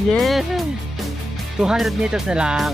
Yes! 200 meters na lang.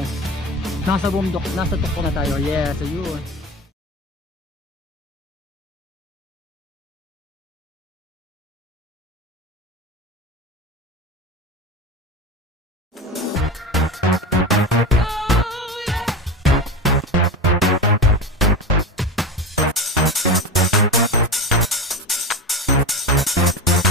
Nasa bundok, nasa tukto na tayo. Yes, ayun.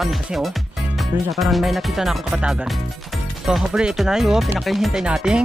Kami kasi oh. Doon siya, parang may nakita na akong kapatagan. So hopefully ito na yung pinakahihintay nating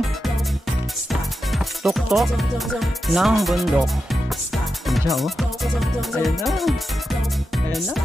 tuktok ng bundok. Ayan siya oh. Ayan na. Ayan na.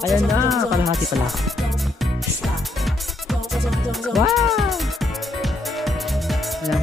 Ayan na. Kalahati pala. Wow! Ayan.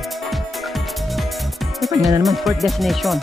Ay, pahinga na naman. Fourth destination.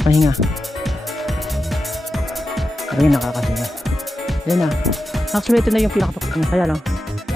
Pahinga. Ayun, nakakasinga. Yan na. Actually, ito na yung pinakatuktok niya. Kaya lang,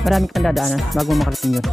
marami ka pang dadaanan bago mo makarating yun.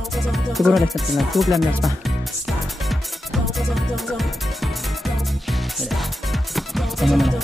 Siguro less than lang. 2 kilometers pa. Ano na lang.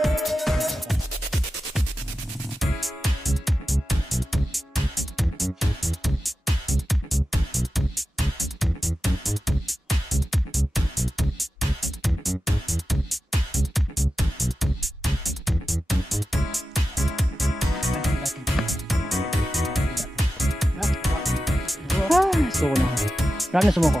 Suko na ako. Marami na sumuko.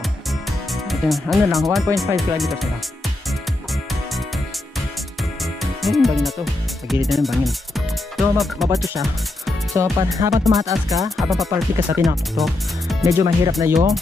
Ito na, ano lang, 1.5 kilometers na lang. Ayun, bangin na to. Sa gilid na ng bangin. So, mab- mabato siya. So, habang tumataas ka, habang paparati ka sa pinakatuktok, medyo mahirap na yung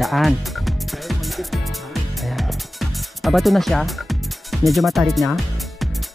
daan. Ayan. Mabato na siya. Medyo matarik na.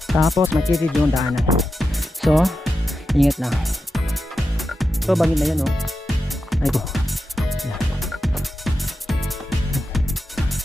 Tapos, matitid yung daanan. So, ingat lang. So, bangin na yan, oh. Ay ko.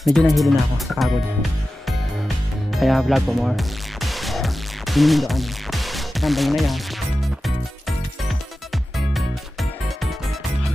Medyo nahilo na ako sa pagod. Kaya vlog ko more. Yun yung daan. Tambay na yan.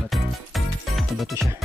Bato. Bato siya.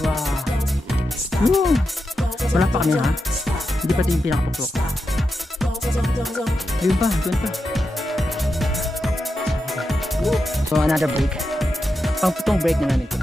Wow. Woo! Wala pa kami ha. Hindi pa ito yung pinakatuktok. Yun pa, doon pa. So another break. Pang putong break na namin ito.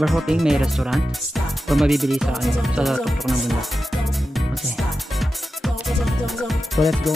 We're hoping may restaurant o mabibili sa ano, sa tuktok ng bundok. Okay. So let's go.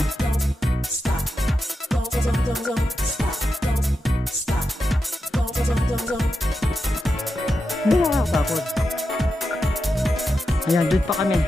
Ay, nakakatakot. Ayan, doon pa kami.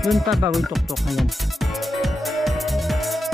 Doon pa ba yung tuktok? Ayan.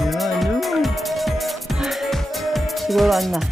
Ayan, yun. Siguro ano na.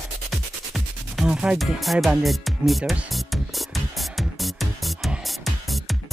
5 500 meters.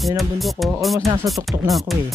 Yan ang bundok ko. Almost nasa tuktok na ako eh.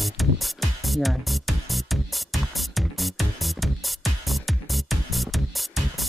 Yan.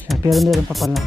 Yan, Pero meron pa pala.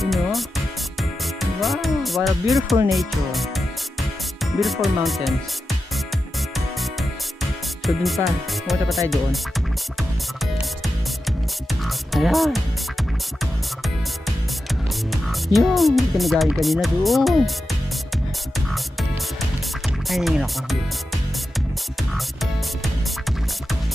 You know? what a beautiful nature. Beautiful mountains. So dun pa. Pumunta pa tayo doon. Ayan. Yun hindi kami galing kanina doon. Ay nangin ako.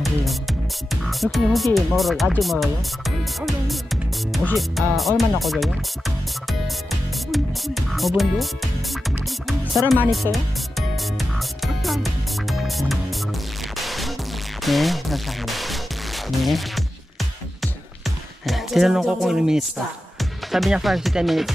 Okay. Okay, okay. Moro, ajo moro yun. Oshi, oh, ah, orman ako yun. ಒಬ್ಬೊಂದು ಸರ ಮಾಡಿಸ್ತೇವೆ eh nasaan eh tinanong ko kung ilang minutes pa. Sabi niya 5 to 10 minutes.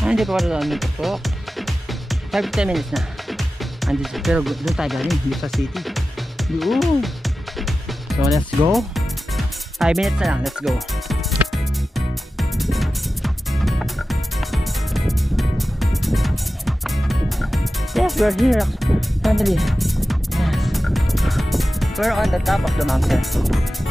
Ah hindi pa pala doon nagpasok 5 to 10 minutes na. Andito siya. Pero doon tayo galing. Hindi city. Yun. So let's go. 5 minutes na lang. Let's go. Yes, we're here. Yes. We're on the top of the mountain.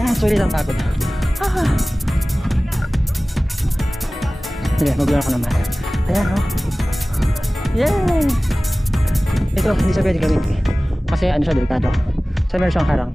Ayan, sulit ang pagod. Ah. Sige, mag ako naman. Ayan, oh. Yay! Ito, hindi siya pwede gawin. Kasi ano siya, delikado. So, meron siyang harang.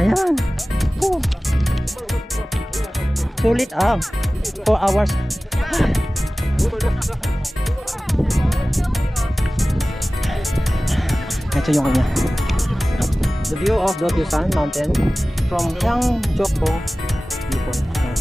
Ayan. Sulit ang 4 hours. Ito yung kanya. The view of the Busan Mountain from viewpoint. Ayan.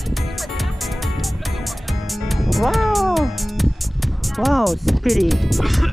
Wow! Wow, it's pretty.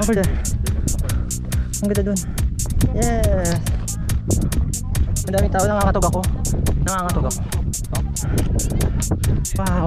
Over there. Ang ganda dun. Yes. Ang daming tao. Nangangatog ako. Nangangatog ako. Wow.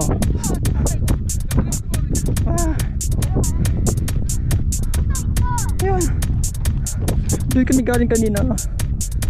Doon kami galing kanina.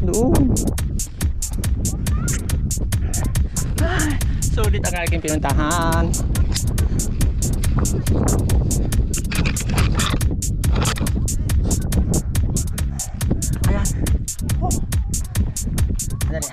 Doon. Sulit ang aking pinuntahan. Ayan. Oh. Dali.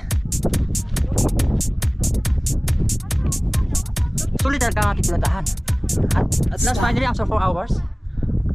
Sulit ang aking pinuntahan. At, at last finally after 4 hours,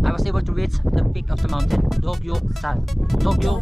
I was able to reach the peak of the mountain, Dobyo San, Dobyo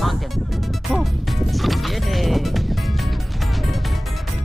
Mountain. Oh. Yay!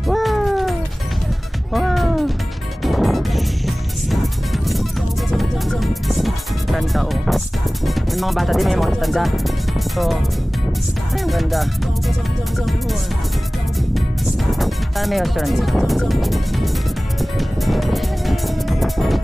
Wow! Wow! Tanda oh. May mga bata din, may mga tanda. So, ay, ang ganda. Sana may restaurant dito.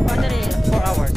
Finally, 4 hours.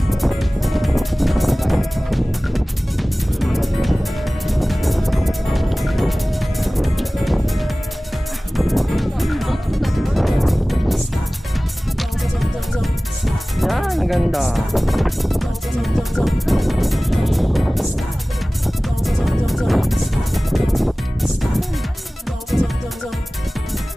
Yan, ang ganda.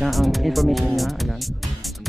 siya ang information niya ayan. So,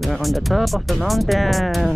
we're on the top of the mountain.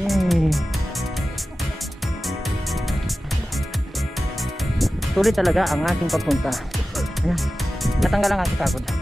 Yay. Tuloy talaga ang ating pagpunta. Ayan. Natanggal ang ating pagod. Oh.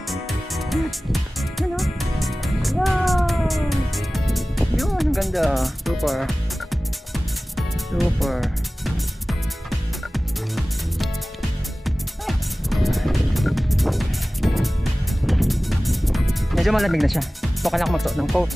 Wow. Yun ang ganda. Super. Super. Medyo malamig na siya. So, kailangan ko magsuot ng coat.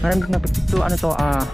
Maraming na to, ano to, ah,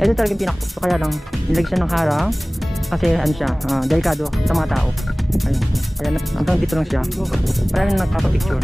ito talaga yung pinakapusto. Kaya lang, nilagay siya ng harang. Kasi, ano siya, ah, delikado sa mga tao. Ayun. Kaya, hanggang dito lang siya. Maraming nagpapapicture.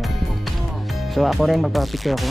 Ayan. So, ako rin magpapicture ako.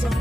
Ayan.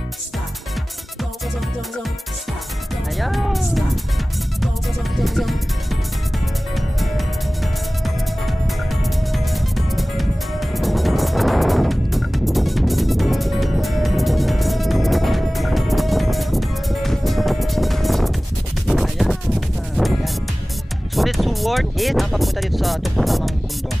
Sulit so worth it ang pagpunta dito sa tutuntamang bundok.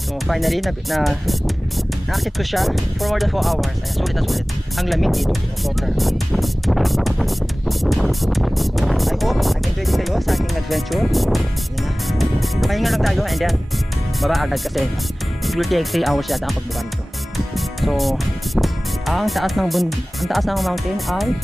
So finally na, na na-accept ko siya for more than 4 hours. Ayan, sulit na sulit. Ang lamig dito. Sobra. I hope nag-enjoy din kayo sa aking adventure. Yan na. Pahinga lang tayo and then baba agad kasi it will take 3 hours yata ang pagbuka nito. So, ang taas ng bund ang taas ng mountain ay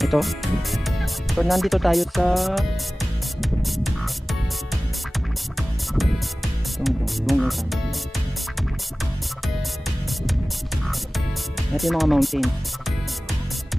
ito. So, nandito tayo sa Dung- Dunggan. Ito yung mga mountain.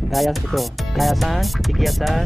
Kaya ito, Kayasan, Tigyasan,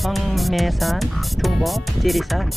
Pangmesan, Chumbo, Chirisan.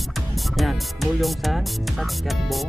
Yan, Mulyongsan, Satkatbo,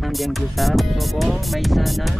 Nambyangjusan, Sobong, Maisanan,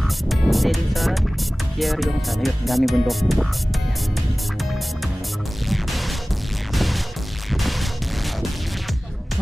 Selinsan, Kyeryongsan. Ayun, dami bundok.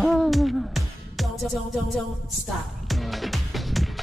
Yan. Ah. Don't, don't, don't, don't stop.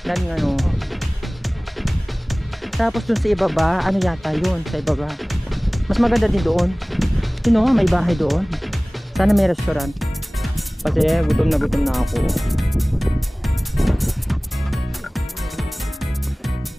Daming ano. Tapos dun sa ibaba, ano yata yun sa ibaba. Mas maganda din doon. Sino nga, may bahay doon. Sana may restaurant. Kasi gutom na gutom na ako.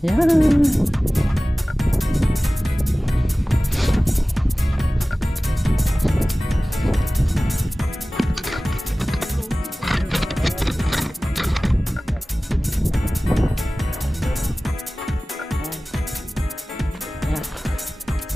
Yan.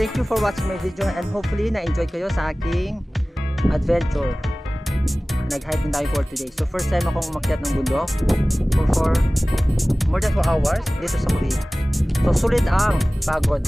Thank you for watching my video and hopefully na-enjoy kayo sa aking adventure. Nag-hiking tayo for today. So first time akong umakyat ng bundok for, for more than 4 hours dito sa Korea. So sulit ang pagod.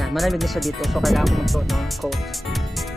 Yan, malamig na siya dito so kailangan ko magsuot ng coat.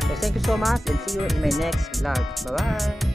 So thank you so much and see you in my next vlog. Bye-bye!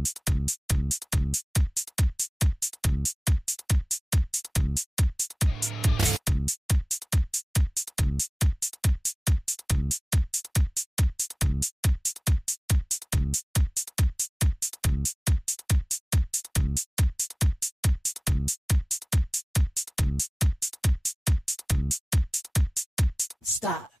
Stop.